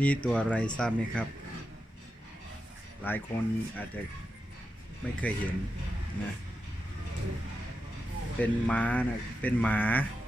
นี่ตัวอะไรทราบไหมครับ หลายคนอาจจะไม่เคยเห็นนะ เป็นม้านะ เป็นหมา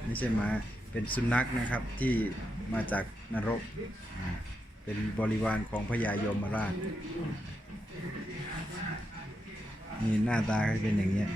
ไม่ใช่ม้าเป็นสุนัขนะครับที่มาจากนรก เป็นบริวารของพญายมราช นี่หน้าตาเขาเป็นอย่างเงี้ย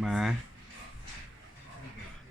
หมา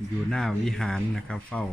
อยู่หน้าวิหารนะครับ เฝ้า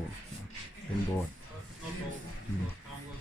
เป็นโบสถ์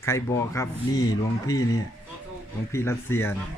ใครบอกครับนี่หลวงพี่เนี่ยหลวงพี่รัสเซียเนี่ย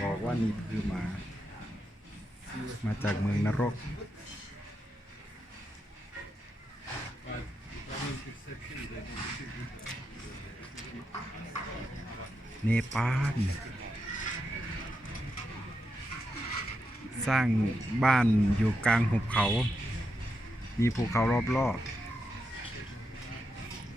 บอกว่านี่คือหมา มาจากเมืองนรก เนปาลสร้างบ้านอยู่กลางหุบเขา มีภูเขารอบรอบๆ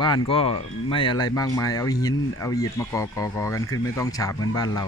บ้านก็ไม่อะไรมากมาย เอาหิน เอาอิฐมาก่อก่อก่อกันขึ้นไม่ต้องฉาบเหมือนบ้านเรา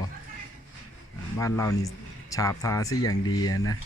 บ้านเรานี่ฉาบทาซะอย่างดีนะ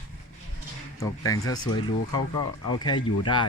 ตกแต่งซะสวยหรูเขาก็เอาแค่อยู่ได้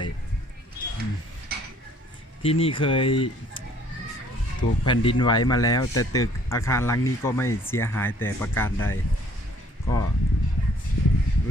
ที่นี่เคยถูกแผ่นดินไหวมาแล้ว แต่ตึกอาคารหลังนี้ก็ไม่เสียหายแต่ประการใด ก็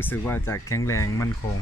รู้สึกว่าจะแข็งแรงมั่นคง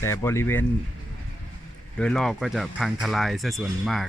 แต่บริเวณ โดยรอบก็จะพังทลายซะส่วนมาก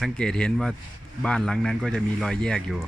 สังเกตเห็นว่าบ้านหลังนั้นก็จะมีรอยแยกอยู่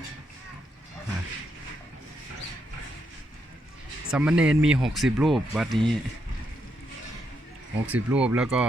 สามเณรมี 60 รูปวัดนี้ 60 รูปแล้วก็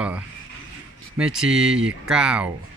แม่ชีอีก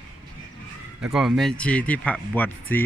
9 แล้วก็แม่ชีที่พระบวชสี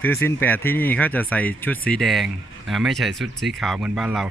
ถือสินแปดที่นี่เขาจะใส่ชุดสีแดง นะไม่ใช่ชุดสีขาวเหมือนบ้านเรา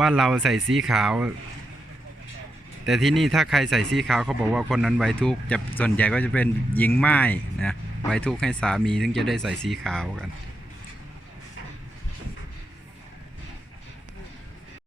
บ้านเราใส่สีขาว แต่ที่นี่ถ้าใครใส่สีขาวเขาบอกว่าคนนั้นไว้ทุกจะส่วนใหญ่ก็จะเป็นหญิงไม้นะไว้ทุกให้สามีถึงจะได้ใส่สีขาวกัน